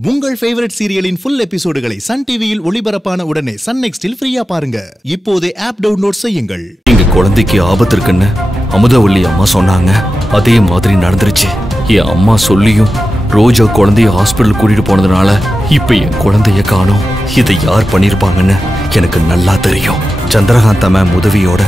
உங்கள் ஃபேவரட் சீரியலின் ஃபுல் எபிசோடுகளை சன் டிவியில் ஒளிபரப்பான உடனே சன் நெக்ஸ்டில் ஃப்ரீயா பாருங்க. இப்போதே ஆப் டவுன்லோட் செய்யுங்கள். எங்க குழந்தைக்கு ஆபத்து இருக்குன்னு அமுதவள்ளி அம்மா சொன்னாங்க. அதே மாதிரி நடந்துருச்சு. என் அம்மா சொல்லியும் ரோஜா குழந்தைய ஹாஸ்பிட்டல் கூட்டிட்டு போனதுனால இப்ப என் குழந்தைய காணும். இதை யார் பண்ணிருப்பாங்கன்னு எனக்கு நல்லா தெரியும். சந்திரகாந்த மேம் உதவியோட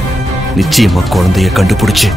நிச்சயமா குழந்தைய கண்டுபிடிச்சு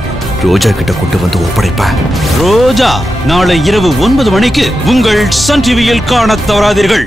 ரோஜா கிட்ட கொண்டு வந்து ஒப்படைப்பேன் ரோஜா நாளை இரவு ஒன்பது மணிக்கு உங்கள் சன் டிவியில் காணத் தவறாதீர்கள்.